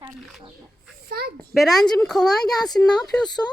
Sen de sonra. Sadece Berencim kolay gelsin. Ne yapıyorsun?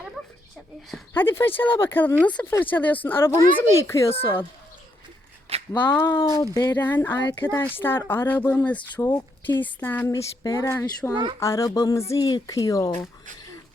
araba fırçalıyor. Hadi fırçala bakalım. Nasıl fırçalıyorsun? Arabamızı mı yıkıyorsun? Wow, Beren arkadaşlar arabamız çok pislenmiş. Beren şu an arabamızı yıkıyor.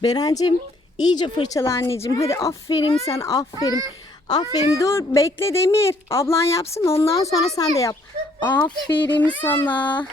Berencim iyice fırçala anneciğim. Hadi aferin sen aferin. Aferin dur bekle Demir. Ablan yapsın ondan sonra sen de yap. Aferin sana.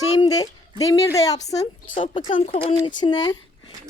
Şimdi Demir de yapsın. Sok bakalım kovanın içine.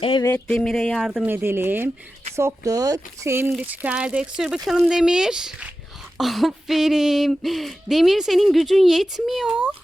Evet Demir'e yardım edelim. Soktuk. Şimdi çıkardık. Sür bakalım Demir. Aferin. Demir senin gücün yetmiyor.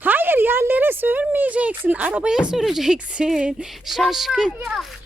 Hayır yerlere sürmeyeceksin. Arabaya süreceksin. Şaşkın.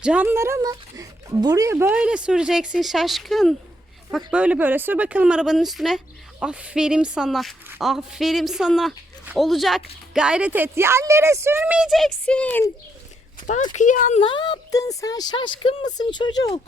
Camlara mı? Buraya böyle süreceksin şaşkın. Bak böyle böyle sür bakalım arabanın üstüne. Aferin sana. Aferin sana. Olacak. Gayret et. Yerlere sürmeyeceksin. Bak ya ne yaptın sen? Şaşkın mısın çocuk?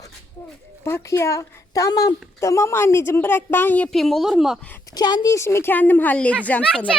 Bak ya. Tamam. Tamam anneciğim bırak ben yapayım olur mu? Kendi işimi kendim halledeceğim sanırım.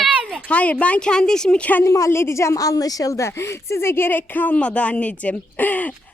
Hayır ben kendi işimi kendim halledeceğim anlaşıldı. Size gerek kalmadı anneciğim.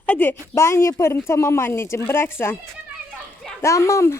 Hadi ben yaparım tamam anneciğim bırak sen. Tamam.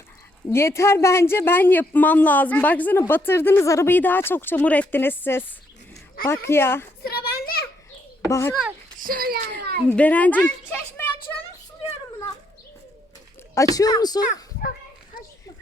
Yeter bence ben yapmam lazım. Baksana batırdınız arabayı daha çok çamur ettiniz siz. Bak ya. Sıra bende. Bak. Şu yani. Berencim Ben çeşme açıyorum suluyorum buna. açıyor musun?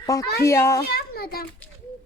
Bak ya. Yapmadım.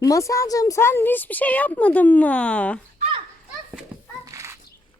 Masalcığım sen hiçbir şey yapmadın mı?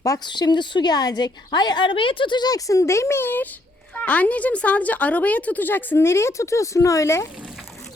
Bak şimdi su gelecek. Hayır arabaya tutacaksın Demir. Anneciğim sadece arabaya tutacaksın. Nereye tutuyorsun öyle?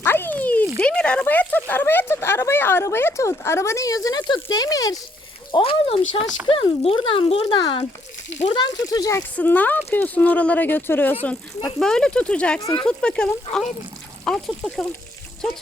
Ay Demir arabaya tut, arabaya tut, arabaya, arabaya tut. Arabanın yüzüne tut Demir. Oğlum şaşkın. Buradan, buradan. Buradan tutacaksın. Ne yapıyorsun oralara götürüyorsun? Bak böyle tutacaksın. Tut bakalım. Al, al tut bakalım. Tut.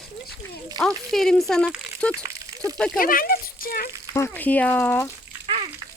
Aferin sana. Tut. Tut bakalım. Ben de tutacağım. Bak ya.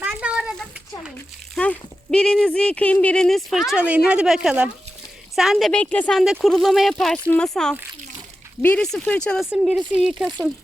Ben de orada tutacağım. Heh, biriniz yıkayın, biriniz fırçalayın. Hadi bakalım. Sen de bekle, sen de kurulama yaparsın Masal. Birisi fırçalasın, birisi yıkasın.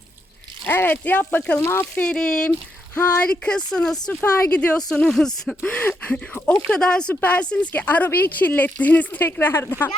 Evet, yap bakalım. Aferin. Harikasınız, süper gidiyorsunuz. o kadar süpersiniz ki arabayı kirlettiniz tekrardan.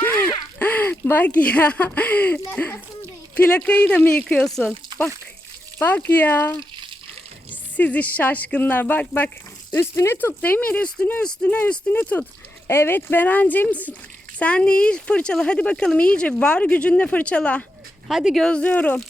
Bak ya. Plakayı da mı yıkıyorsun? Bak, bak ya. Sizi şaşkınlar. Bak bak. Üstüne tut Demir. Üstüne üstüne üstüne tut. Evet Berencim. Sen de iyi fırçala. Hadi bakalım iyice. Var gücünle fırçala. Hadi gözlüyorum.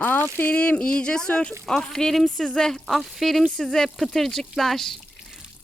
Aferin. iyice sür. Aferin size. Aferin size pıtırcıklar.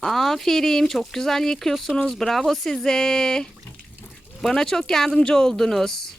Aferin. Çok güzel yıkıyorsunuz. Bravo size. Bana çok yardımcı oldunuz.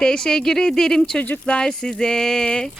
Teşekkür ederim çocuklar size.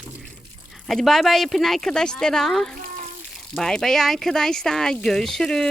Hadi bay bay yapın arkadaşlara. Bay bay arkadaşlar. Görüşürüz.